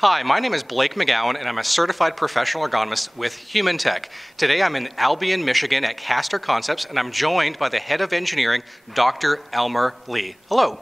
Hi, my name is Blake McGowan, and I'm a certified professional ergonomist with Humantech. Today I'm in Albion, Michigan at Caster Concepts, and I'm joined by the head of engineering, Dr. Elmer Lee. Hello.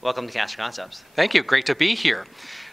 Welcome to Caster Concepts. Thank you. Great to be here.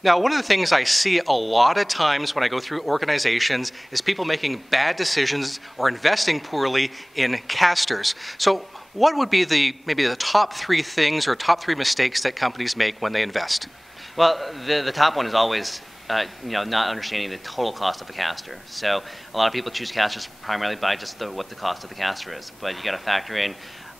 Now, one of the things I see a lot of times when I go through organizations is people making bad decisions or investing poorly in casters. So, what would be the maybe the top three things or top three mistakes that companies make when they invest? Well, the, the top one is always uh, you know, not understanding the total cost of a caster. So a lot of people choose casters primarily by just the, what the cost of the caster is, but you got to factor in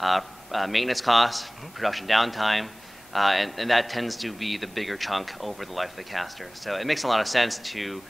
uh, uh, maintenance costs, mm-hmm. production downtime, uh, and, and, that tends to be the bigger chunk over the life of the caster. So it makes a lot of sense to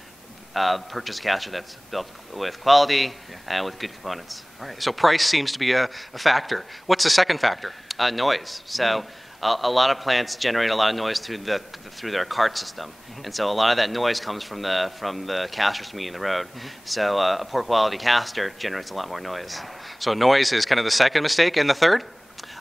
uh, purchase a caster that's built with quality yeah. and with good components. All right. So price seems to be a, a factor. What's the second factor? Uh, noise. So. Mm-hmm a, a, lot of plants generate a lot of noise through the through their cart system, mm-hmm. and so a lot of that noise comes from the from the casters meeting the road. Mm-hmm. So uh, a poor quality caster generates a lot more noise. So noise is kind of the second mistake, and the third.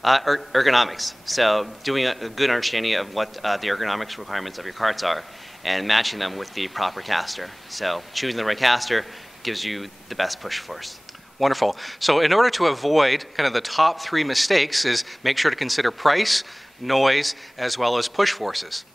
Uh, er- ergonomics. So doing a, a, good understanding of what uh, the ergonomics requirements of your carts are, and matching them with the proper caster. So choosing the right caster gives you the best push force. Wonderful. So in order to avoid kind of the top three mistakes is make sure to consider price, noise, as well as push forces.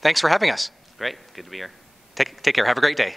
Thanks for having us. Great. Good to be here. Take, take care. Have a great day.